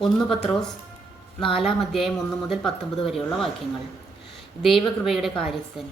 ഒന്ന് പത്രോസ് നാലാം അധ്യായം ഒന്ന് മുതൽ പത്തൊമ്പത് വരെയുള്ള വാക്യങ്ങൾ. ദൈവകൃപയുടെ കാര്യസ്ഥൻ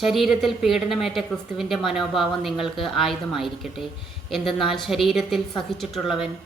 ശരീരത്തിൽ പീഡനമേറ്റ ക്രിസ്തുവിന്റെ മനോഭാവം നിങ്ങൾക്ക് ആയുധമായിരിക്കട്ടെ. എന്തെന്നാൽ ശരീരത്തിൽ സഹിച്ചിട്ടുള്ളവൻ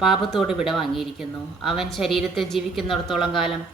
പാപത്തോട് വിടവാങ്ങിയിരിക്കുന്നു അവൻ ശരീരത്തിൽ ജീവിക്കുന്നിടത്തോളം കാലം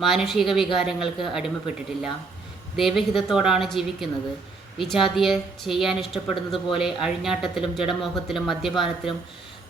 മാനുഷിക വികാരങ്ങൾക്ക് അടിമപ്പെട്ടിട്ടില്ല. ദൈവഹിതത്തോടാണ് ജീവിക്കുന്നത്. വിജാതിയെ ചെയ്യാൻ ഇഷ്ടപ്പെടുന്നത് പോലെ അഴിഞ്ഞാട്ടത്തിലും ജഡമോഹത്തിലും മദ്യപാനത്തിലും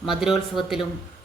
മധുരോത്സവത്തിലും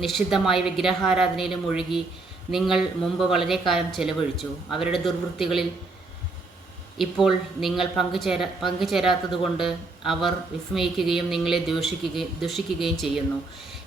നിഷിദ്ധമായ വിഗ്രഹാരാധനയിലും ഒഴുകി നിങ്ങൾ മുമ്പ് വളരെ കാലം ചെലവഴിച്ചു. അവരുടെ ദുർവൃത്തികളിൽ ഇപ്പോൾ നിങ്ങൾ പങ്കുചേരാ പങ്കുചേരാത്തതുകൊണ്ട് അവർ വിസ്മയിക്കുകയും നിങ്ങളെ ദൂഷിക്കുകയും ദുഷിക്കുകയും ചെയ്യുന്നു.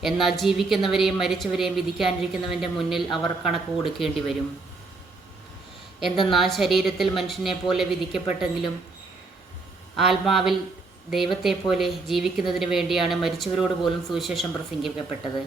എന്നാൽ ജീവിക്കുന്നവരെയും മരിച്ചവരെയും വിധിക്കാനിരിക്കുന്നവന്റെ മുന്നിൽ അവർ കണക്ക് കൊടുക്കേണ്ടി വരും എന്തെന്നാൽ ശരീരത്തിൽ മനുഷ്യനെ പോലെ വിധിക്കപ്പെട്ടെങ്കിലും ആത്മാവിൽ ദൈവത്തെപ്പോലെ ജീവിക്കുന്നതിന് വേണ്ടിയാണ് മരിച്ചവരോട് പോലും സുവിശേഷം പ്രസംഗിക്കപ്പെട്ടത്.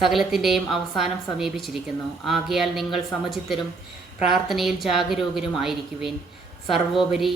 സകലത്തിന്റെയും അവസാനം സമീപിച്ചിരിക്കുന്നു. ആകയാൽ നിങ്ങൾ സമചിത്തരും പ്രാർത്ഥനയിൽ ജാഗരൂകരുമായിരിക്കുവേൻ. സർവോപരി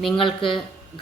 നിങ്ങൾക്ക്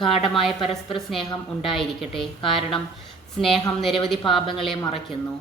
ഗാഠമായ പരസ്പര സ്നേഹം ഉണ്ടായിരിക്കട്ടെ. കാരണം സ്നേഹം നിരവധി പാപങ്ങളെ മറയ്ക്കുന്നു.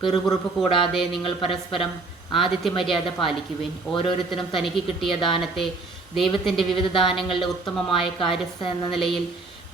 പിറുകുറുപ്പ് കൂടാതെ നിങ്ങൾ പരസ്പരം ആദിത്യ മര്യാദ പാലിക്കുവിൻ. ഓരോരുത്തരും തനിക്ക് കിട്ടിയ ദാനത്തെ ദൈവത്തിന്റെ വിവിധ ദാനങ്ങളുടെ ഉത്തമമായ കാര്യസ്ഥ എന്ന നിലയിൽ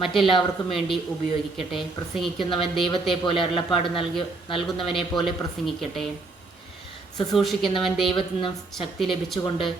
മറ്റെല്ലാവർക്കും വേണ്ടി ഉപയോഗിക്കട്ടെ. പ്രസംഗിക്കുന്നവൻ ദൈവത്തെ പോലെ അരുളപ്പാട് നൽകി നൽകുന്നവനെ പോലെ പ്രസംഗിക്കട്ടെ. ശുശ്രൂഷിക്കുന്നവൻ ദൈവത്തിൽ നിന്നും ശക്തി ലഭിച്ചുകൊണ്ട്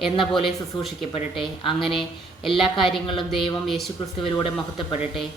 എന്ന പോലെ ശുശ്രൂഷിക്കപ്പെടട്ടെ. അങ്ങനെ എല്ലാ കാര്യങ്ങളും ദൈവം യേശുക്രിസ്തുവിലൂടെ മഹത്വപ്പെടട്ടെ.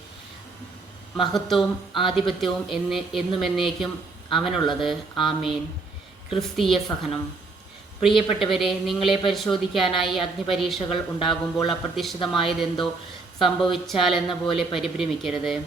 മഹത്വവും ആധിപത്യവും എന്ന് എന്നുമെന്നേക്കും അവനുള്ളത്. ആമേൻ. ക്രിസ്തീയ സഹനം. പ്രിയപ്പെട്ടവരെ നിങ്ങളെ പരിശോധിക്കാനായി അഗ്നിപരീക്ഷകൾ ഉണ്ടാകുമ്പോൾ അപ്രതീക്ഷിതമായതെന്തോ സംഭവിച്ചാലെന്ന പോലെ പരിഭ്രമിക്കരുത്.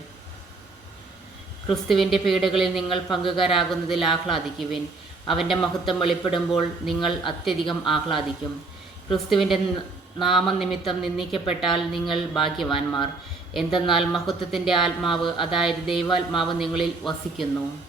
ക്രിസ്തുവിന്റെ പീഡകളിൽ നിങ്ങൾ പങ്കുകാരാകുന്നതിൽ ആഹ്ലാദിക്കുവിൻ. അവന്റെ മഹത്വം വെളിപ്പെടുമ്പോൾ നിങ്ങൾ അത്യധികം ആഹ്ലാദിക്കും. ക്രിസ്തുവിന്റെ നാമനിമിത്തം നിന്ദിക്കപ്പെട്ടാൽ നിങ്ങൾ ഭാഗ്യവാന്മാർ. എന്തെന്നാൽ മഹത്വത്തിന്റെ ആത്മാവ് അതായത് ദൈവാത്മാവ് നിങ്ങളിൽ വസിക്കുന്നു.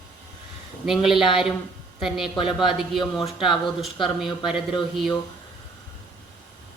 നിങ്ങളിൽ ആരും തന്നെ കൊലപാതകിയോ മോഷ്ടാവോ ദുഷ്കർമ്മിയോ പരദ്രോഹിയോ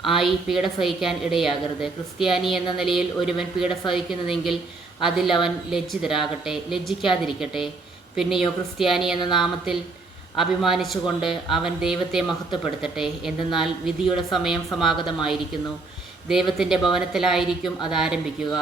ആയി പീഡ സഹിക്കാൻ ഇടയാകരുത്. ക്രിസ്ത്യാനി എന്ന നിലയിൽ ഒരുവൻ പീഡ സഹിക്കുന്നതെങ്കിൽ അതിൽ അവൻ ലജ്ജിതരാകട്ടെ ലജ്ജിക്കാതിരിക്കട്ടെ. പിന്നെയോ ക്രിസ്ത്യാനി എന്ന നാമത്തിൽ അഭിമാനിച്ചുകൊണ്ട് അവൻ ദൈവത്തെ മഹത്വപ്പെടുത്തട്ടെ. എന്നാൽ വിധിയുടെ സമയം സമാഗതമായിരിക്കുന്നു. ദൈവത്തിന്റെ ഭവനത്തിലായിരിക്കും അത് ആരംഭിക്കുക.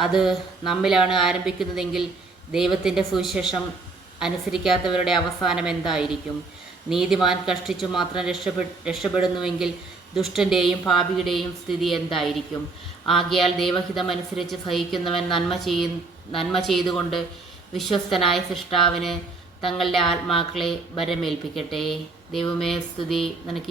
അത് നമ്മിലാണ് ആരംഭിക്കുന്നതെങ്കിൽ ദൈവത്തിന്റെ സുവിശേഷം അനുസരിക്കാത്തവരുടെ അവസാനം എന്തായിരിക്കും? നീതിമാൻ കഷ്ടിച്ചു മാത്രം രക്ഷപ്പെ രക്ഷപ്പെടുന്നുവെങ്കിൽ ദുഷ്ടന്റെയും പാപിയുടെയും സ്ഥിതി എന്തായിരിക്കും? ആകയാൽ ദൈവഹിതമനുസരിച്ച് സഹിക്കുന്നവൻ നന്മ ചെയ്യ നന്മ ചെയ്തുകൊണ്ട് വിശ്വസ്തനായ സൃഷ്ടാവിന് തങ്ങളുടെ ആത്മാക്കളെ വരമേൽപ്പിക്കട്ടെ. ദൈവമേ സ്തുതി. നിനക്ക്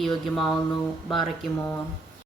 യോഗ്യമാവുന്നു. ബാറയ്ക്കുമോ